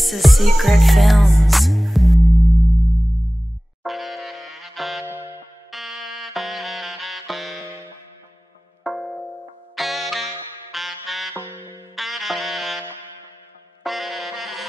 This is Secret Films.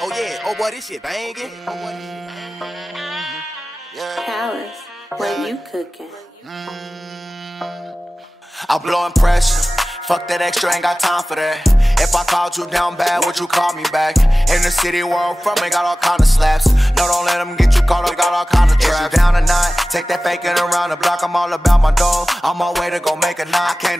Oh yeah, oh boy, this shit banging. Oh boy, this shit Yeah. Palace, what you cooking? Mm. I'm blowing pressure. Fuck that extra, ain't got time for that. If I called you down bad, would you call me back? In the city where I'm from, ain't got all kind of slaps. No, don't let them get you caught up, got all kind of traps. If you down tonight, take that faking around the block. I'm all about my dough. I'm on way to go make a nine. I came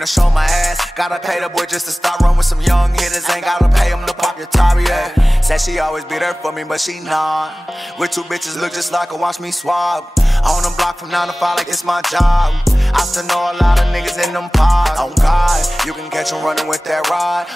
to show my ass. Gotta pay the boy just to start run with some young hitters. Ain't gotta pay him to pop your top, yeah. Said she always be there for me, but she not. With two bitches look just like her, watch me swab. On the block from 9 to 5 like it's my job. I still know a lot of niggas in them pods. On God, you can catch him running with that rod.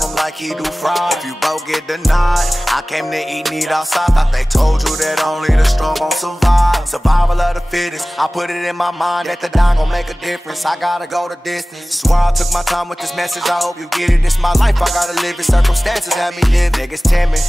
On him like he do fraud. If you both get denied, I came to eat meat outside. Thought they told you that only the strong gon' survive. Survival of the fittest. I put it in my mind that the dime gon' make a difference. I gotta go the distance. Swear I took my time with this message. I hope you get it. It's my life, I gotta live it. Circumstances have me live. Niggas timid.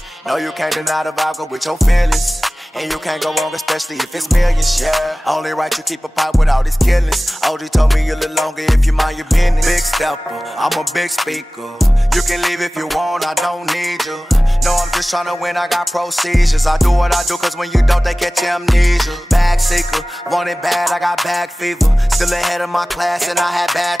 No, you can't deny the vibe, go with your feelings. And you can't go wrong, especially if it's millions, yeah. Only right you keep a pipe with all these killings. OG told me a little longer if you mind your business. Big stepper, I'm a big speaker. You can leave if you want, I don't need you. No, I'm just trying to win, I got procedures. I do what I do, cause when you don't, they catch amnesia. Bag seeker, want it bad, I got bag fever. Still ahead of my class, and I had bad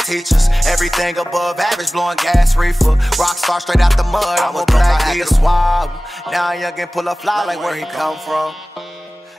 teachers. Everything above average, blowing gas reefer. Rockstar straight out the mud, I'm a black to swab. Now young can pull a fly like where he come from.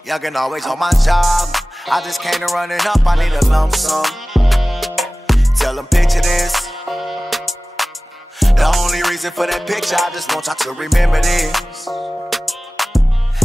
Youngin' always on my job. I just came to run it up, I need a lump sum. For that picture, I just want y'all to remember this.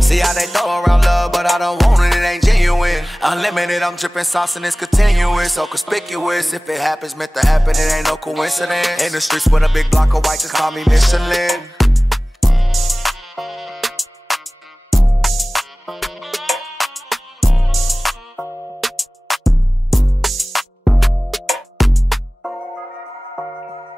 See how they throw around love, but I don't want it, it ain't genuine. Unlimited, I'm dripping sauce and it's continuous, so conspicuous. If it happens, meant to happen, it ain't no coincidence. In the streets with a big block of white, just call me Michelin.